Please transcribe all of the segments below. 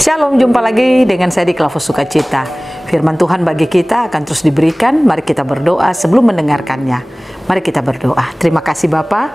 Shalom, jumpa lagi dengan saya di Klavos Sukacita. Firman Tuhan bagi kita akan terus diberikan. Mari kita berdoa sebelum mendengarkannya. Mari kita berdoa. Terima kasih Bapa,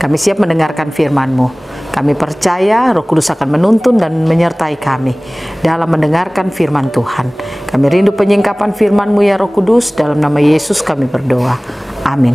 kami siap mendengarkan firman-Mu. Kami percaya Roh Kudus akan menuntun dan menyertai kami dalam mendengarkan firman Tuhan. Kami rindu penyingkapan firman-Mu ya Roh Kudus. Dalam nama Yesus kami berdoa. Amin.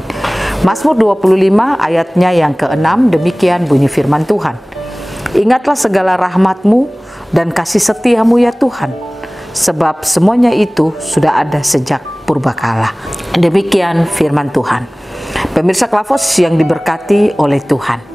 Mazmur 25 ayatnya yang ke-6 demikian bunyi firman Tuhan. Ingatlah segala rahmatmu dan kasih setiamu ya Tuhan, sebab semuanya itu sudah ada sejak purbakala. Demikian firman Tuhan. Pemirsa Klavos yang diberkati oleh Tuhan.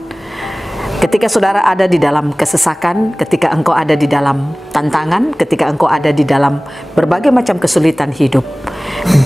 Ketika saudara ada di dalam kesesakan, ketika engkau ada di dalam tantangan, ketika engkau ada di dalam berbagai macam kesulitan hidup,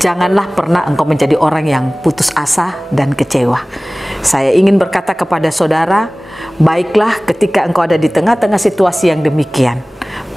janganlah pernah engkau menjadi orang yang putus asa dan kecewa. Saya ingin berkata kepada saudara, baiklah ketika engkau ada di tengah-tengah situasi yang demikian,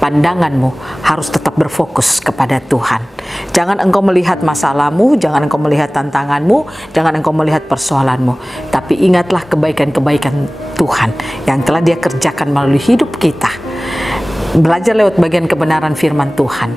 pandanganmu harus tetap berfokus kepada Tuhan. Jangan engkau melihat masalahmu, jangan engkau melihat tantanganmu, jangan engkau melihat persoalanmu, tapi ingatlah kebaikan-kebaikan Tuhan yang telah Dia kerjakan melalui hidup kita. Belajar lewat bagian kebenaran firman Tuhan.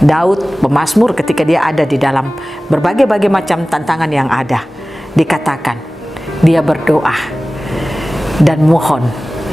Daud pemazmur ketika dia ada di dalam berbagai-bagai macam tantangan yang ada, dikatakan dia berdoa dan mohon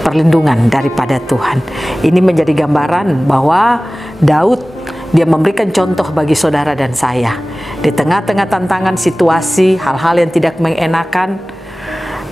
perlindungan daripada Tuhan. Ini menjadi gambaran bahwa Daud dia memberikan contoh bagi saudara dan saya. Di tengah-tengah tantangan situasi, hal-hal yang tidak mengenakan,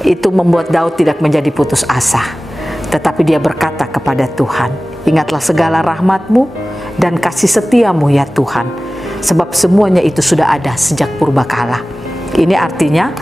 itu membuat Daud tidak menjadi putus asa. Tetapi dia berkata kepada Tuhan, Ingatlah segala rahmatmu dan kasih setiamu ya Tuhan. Sebab semuanya itu sudah ada sejak purbakala. Ini artinya,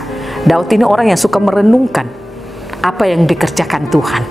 Daud ini orang yang suka merenungkan apa yang dikerjakan Tuhan.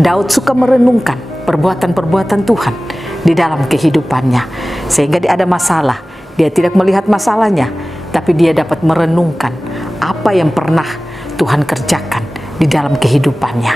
Daud suka merenungkan perbuatan-perbuatan Tuhan di dalam kehidupannya. Sehingga dia ada masalah, dia tidak melihat masalahnya, tapi dia dapat merenungkan apa yang pernah Tuhan kerjakan di dalam kehidupannya.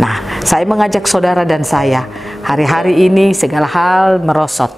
Nah, saya mengajak saudara dan saya, hari-hari ini segala hal merosot.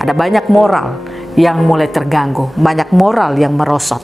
Ada banyak moral yang mulai terganggu, banyak moral yang merosot.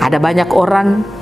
Ada banyak orang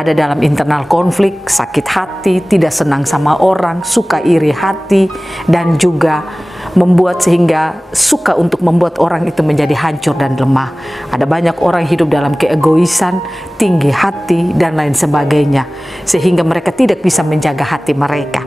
ada dalam internal konflik, sakit hati, tidak senang sama orang, suka iri hati, dan juga membuat sehingga suka untuk membuat orang itu menjadi hancur dan lemah. Ada banyak orang hidup dalam keegoisan, tinggi hati, dan lain sebagainya, sehingga mereka tidak bisa menjaga hati mereka.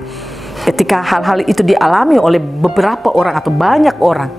Ketika hal-hal itu dialami oleh beberapa orang atau banyak orang,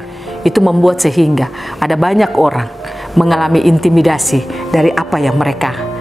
itu membuat sehingga ada banyak orang mengalami intimidasi dari apa yang mereka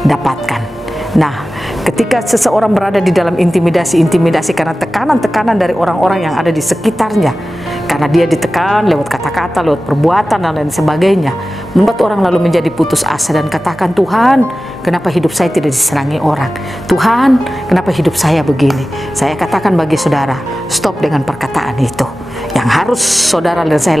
dapatkan. Nah, ketika seseorang berada di dalam intimidasi-intimidasi karena tekanan-tekanan dari orang-orang yang ada di sekitarnya, karena dia ditekan lewat kata-kata, lewat perbuatan dan lain sebagainya, membuat orang lalu menjadi putus asa dan katakan, "Tuhan, kenapa hidup saya tidak diserangi orang? Tuhan, kenapa hidup saya begini?" Saya katakan bagi saudara, stop dengan perkataan itu. Yang harus saudara dan saya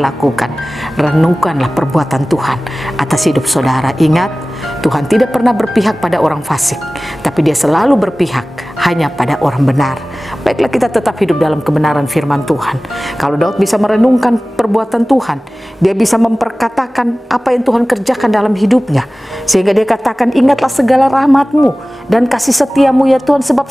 lakukan, renungkanlah perbuatan Tuhan atas hidup saudara. Ingat, Tuhan tidak pernah berpihak pada orang fasik, tapi dia selalu berpihak hanya pada orang benar. Baiklah kita tetap hidup dalam kebenaran firman Tuhan. Kalau Daud bisa merenungkan perbuatan Tuhan, dia bisa memperkatakan apa yang Tuhan kerjakan dalam hidupnya. Sehingga dia katakan, ingatlah segala rahmatmu dan kasih setiamu ya Tuhan, sebab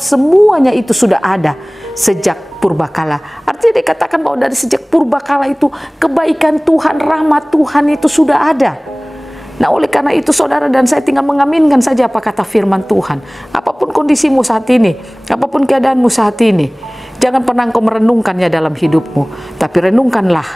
semuanya itu sudah ada sejak purbakala. Artinya dia katakan bahwa dari sejak purbakala itu kebaikan Tuhan, rahmat Tuhan itu sudah ada. Nah oleh karena itu saudara dan saya tinggal mengaminkan saja apa kata firman Tuhan. Apa pun kondisimu saat ini, apa pun keadaanmu saat ini, jangan pernah engkau merenungkannya dalam hidupmu. Tapi renungkanlah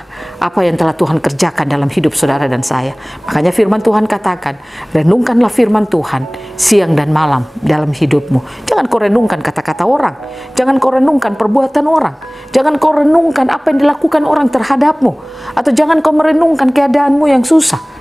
apa yang telah Tuhan kerjakan dalam hidup saudara dan saya. Makanya firman Tuhan katakan, renungkanlah firman Tuhan siang dan malam dalam hidupmu. Jangan kau renungkan kata-kata orang. Jangan kau renungkan perbuatan orang. Jangan kau renungkan apa yang dilakukan orang terhadapmu. Atau jangan kau merenungkan keadaanmu yang susah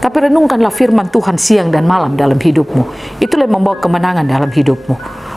tapi renungkanlah firman Tuhan siang dan malam dalam hidupmu. Itulah yang membawa kemenangan dalam hidupmu.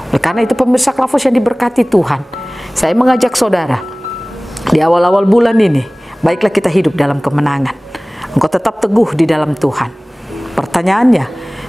Oleh karena itu pemirsa Klavos yang diberkati Tuhan, saya mengajak saudara di awal-awal bulan ini, baiklah kita hidup dalam kemenangan. Engkau tetap teguh di dalam Tuhan. Pertanyaannya,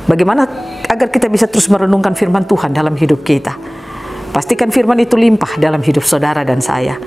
bagaimana agar kita bisa terus merenungkan firman Tuhan dalam hidup kita? Pastikan firman itu limpah dalam hidup saudara dan saya.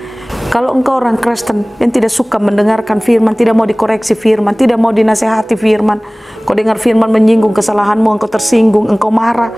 Kalau engkau orang Kristen yang tidak suka mendengarkan firman, tidak mau dikoreksi firman, tidak mau dinasehati firman, kau dengar firman menyinggung kesalahanmu, engkau tersinggung, engkau marah,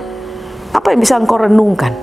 apa yang bisa engkau renungkan?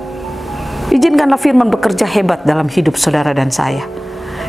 Izinkanlah firman bekerja hebat dalam hidup saudara dan saya.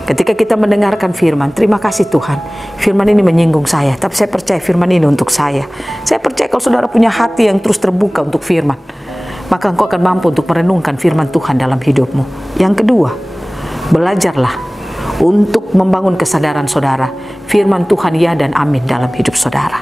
Ketika kita mendengarkan firman, terima kasih Tuhan. Firman ini menyinggung saya, tapi saya percaya firman ini untuk saya. Saya percaya kalau saudara punya hati yang terus terbuka untuk firman, maka engkau akan mampu untuk merenungkan firman Tuhan dalam hidupmu. Yang kedua, belajarlah untuk membangun kesadaran saudara. Firman Tuhan ya dan amin dalam hidup saudara.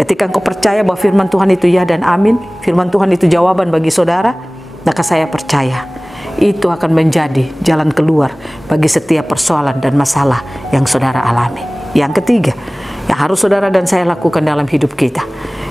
Ketika engkau percaya bahwa firman Tuhan itu ya dan amin, firman Tuhan itu jawaban bagi saudara, maka saya percaya itu akan menjadi jalan keluar bagi setiap persoalan dan masalah yang saudara alami. Yang ketiga, yang harus saudara dan saya lakukan dalam hidup kita,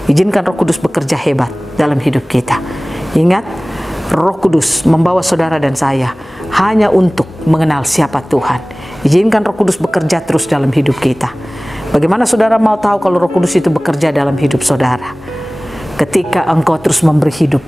izinkan Roh Kudus bekerja hebat dalam hidup kita. Ingat, Roh Kudus membawa saudara dan saya hanya untuk mengenal siapa Tuhan. Izinkan Roh Kudus bekerja terus dalam hidup kita. Bagaimana saudara mau tahu kalau Roh Kudus itu bekerja dalam hidup saudara? Ketika engkau terus memberi hidup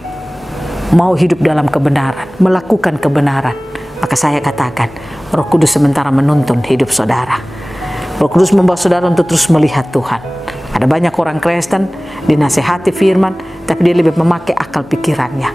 mau hidup dalam kebenaran, melakukan kebenaran, maka saya katakan, Roh Kudus sementara menuntun hidup saudara. Roh Kudus membawa saudara untuk terus melihat Tuhan. Ada banyak orang Kristen dinasehati firman, tapi dia lebih memakai akal pikirannya.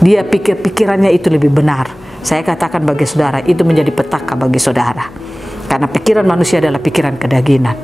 Dia pikir pikirannya itu lebih benar. Saya katakan bagi saudara, itu menjadi petaka bagi saudara. Karena pikiran manusia adalah pikiran kedagingan.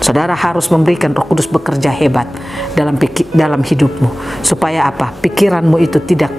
Saudara harus memberikan Roh Kudus bekerja hebat dalam pikir, dalam hidupmu supaya apa? Pikiranmu itu tidak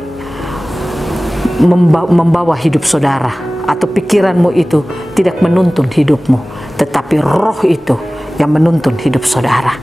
membawa hidup saudara atau pikiranmu itu tidak menuntun hidupmu, tetapi roh itu yang menuntun hidup saudara.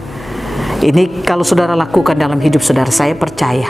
Ini kalau saudara lakukan dalam hidup saudara, saya percaya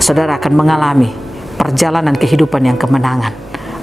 saudara akan mengalami perjalanan kehidupan yang kemenangan.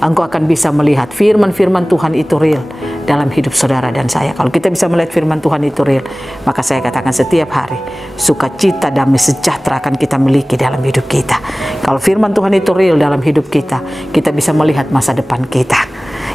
Engkau akan bisa melihat firman-firman Tuhan itu real dalam hidup saudara dan saya. Kalau kita bisa melihat firman Tuhan itu real, maka saya katakan setiap hari sukacita damai sejahtera akan kita miliki dalam hidup kita. Kalau firman Tuhan itu real dalam hidup kita, kita bisa melihat masa depan kita.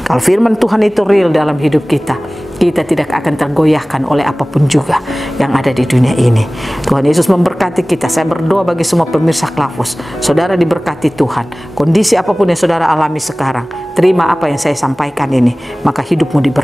Kalau firman Tuhan itu real dalam hidup kita, kita tidak akan tergoyahkan oleh apa pun juga yang ada di dunia ini. Tuhan Yesus memberkati kita. Saya berdoa bagi semua pemirsa Klavus. Saudara diberkati Tuhan. Kondisi apa pun yang saudara alami sekarang, terima apa yang saya sampaikan ini, maka hidupmu diberkati.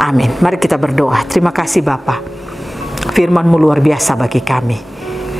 Amin. Mari kita berdoa. Terima kasih Bapak. Firmanmu luar biasa bagi kami.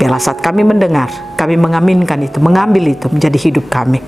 Biarlah saat kami mendengar, kami mengaminkan itu, mengambil itu menjadi hidup kami.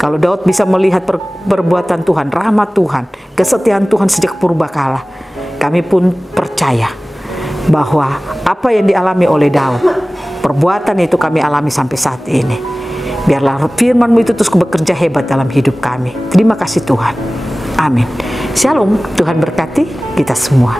Kalau Daud bisa melihat per, perbuatan Tuhan, rahmat Tuhan, kesetiaan Tuhan sejak purbakala, kami pun percaya bahwa apa yang dialami oleh Daud, perbuatan itu kami alami sampai saat ini. Biarlah firman-Mu itu terus bekerja hebat dalam hidup kami. Terima kasih Tuhan. Amin. Shalom. Tuhan berkati kita semua.